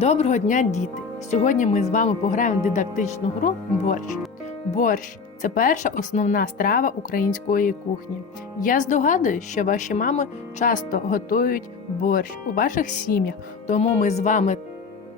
Доброго дня, діти! Сьогодні ми з вами пограємо в дидактичну гру борщ. Борщ це перша основна страва української кухні. Я здогадуюсь, що ваші мами часто готують борщ у ваших сім'ях, тому ми з вами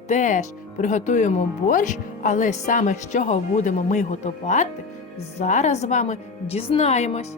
теж приготуємо борщ, але саме з чого будемо ми готувати, зараз з вами дізнаємось.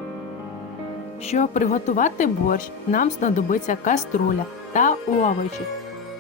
Щоб приготувати борщ, нам знадобиться каструля та овочі.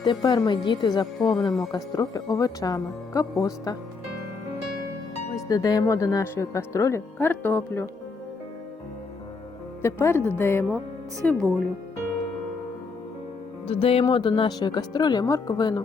Тепер ми діти заповнимо каструлю овочами, капуста. Ось додаємо до нашої каструлі картоплю. Тепер додаємо цибулю. Додаємо до нашої каструлі морквину.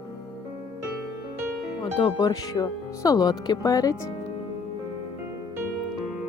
До борщу солодкий перець.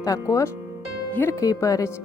Також гіркий перець.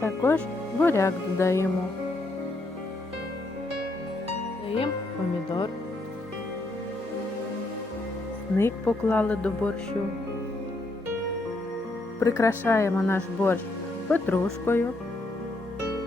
Також буряк додаємо. Додаємо помідор. Сник поклали до борщу. Прикрашаємо наш борщ петрушкою,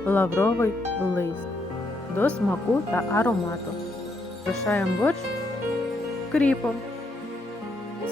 лавровий лист до смаку та аромату. Прикрашаємо борщ кріпом.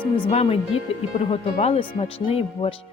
Ми з вами діти і приготували смачний борщ.